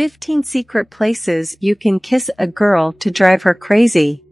15 secret places you can kiss a girl to drive her crazy.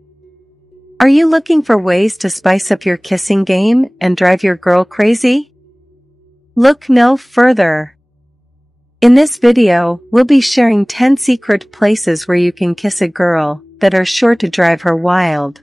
Are you looking for ways to spice up your kissing game and drive your girl crazy? Look no further. In this video, we'll be sharing 10 secret places where you can kiss a girl that are sure to drive her wild.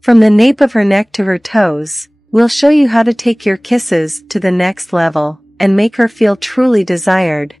From the nape of her neck to her toes, we'll show you how to take your kisses to the next level and make her feel truly desired.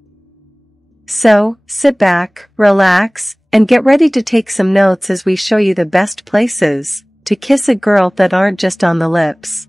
So, sit back, relax, and get ready to take some notes as we show you the best places to kiss a girl that aren't just on the lips.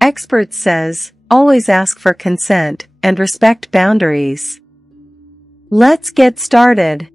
Expert says, always ask for consent and respect boundaries. Let's get started.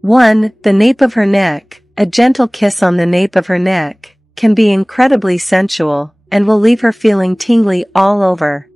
1. The nape of her neck. A gentle kiss on the nape of her neck can be incredibly sensual and will leave her feeling tingly all over.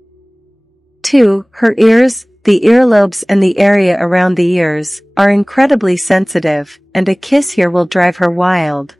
2. Her ears, the earlobes and the area around the ears are incredibly sensitive, and a kiss here will drive her wild.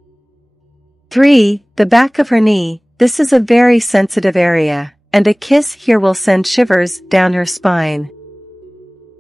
3. The back of her knee. This is a very sensitive area, and a kiss here will send shivers down her spine.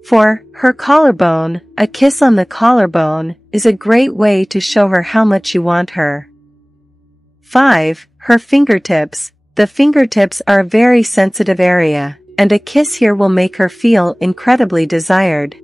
4. Her collarbone, a kiss on the collarbone, is a great way to show her how much you want her. 5. Her fingertips. The fingertips are a very sensitive area, and a kiss here will make her feel incredibly desired.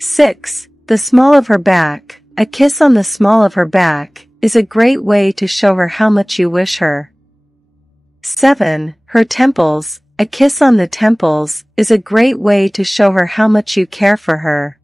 6. The small of her back. A kiss on the small of her back is a great way to show her how much you wish her. 7. Her temples. A kiss on the temples is a great way to show her how much you care for her.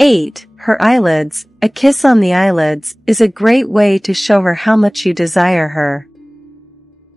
8. Her eyelids. A kiss on the eyelids is a great way to show her how much you desire her.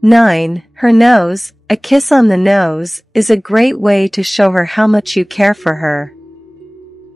9. Her nose. A kiss on the nose is a great way to show her how much you care for her.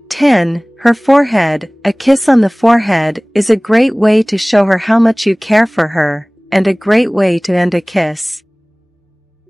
10. Her forehead. A kiss on the forehead is a great way to show her how much you care for her, and a great way to end a kiss.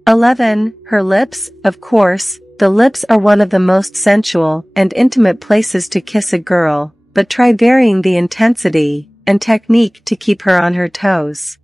11. Her lips, of course, the lips are one of the most sensual and intimate places to kiss a girl, but try varying the intensity and technique to keep her on her toes.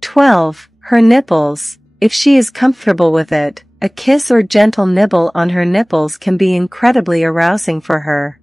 12. Her nipples. If she is comfortable with it, a kiss or gentle nibble on her nipples can be incredibly arousing for her.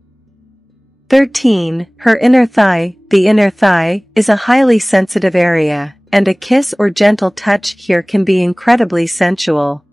13. Her inner thigh. The inner thigh is a highly sensitive area and a kiss or gentle touch here can be incredibly sensual.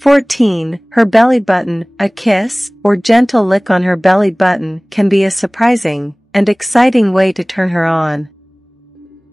14. Her belly button, a kiss or gentle lick on her belly button can be a surprising and exciting way to turn her on.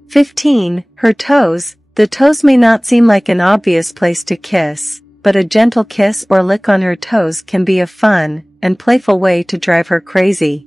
15. Her toes, the toes may not seem like an obvious place to kiss, but a gentle kiss or lick on her toes can be a fun and playful way to drive her crazy.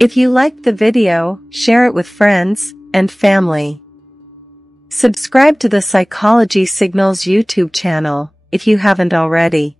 If you liked the video, share it with friends and family. Subscribe to the Psychology Signals YouTube channel if you haven't already.